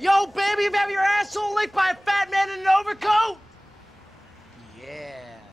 Yo, baby, you have your asshole licked by a